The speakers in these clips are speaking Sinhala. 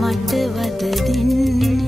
මට වද දෙන්න.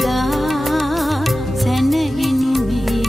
බිඳදා සැනහිනිමේ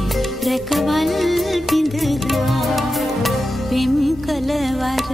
රැකවල් බිඳදා පෙම් කළවරද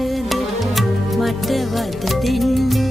මට වද දෙන්න.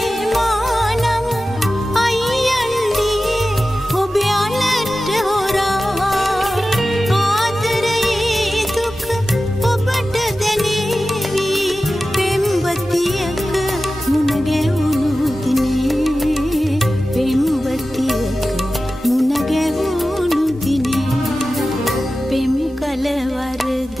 කල වරදට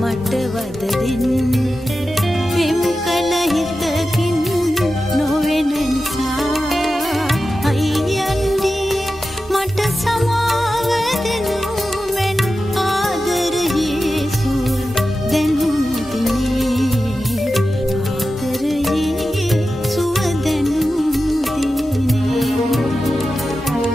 මට වද දෙන්න.